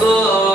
Oh.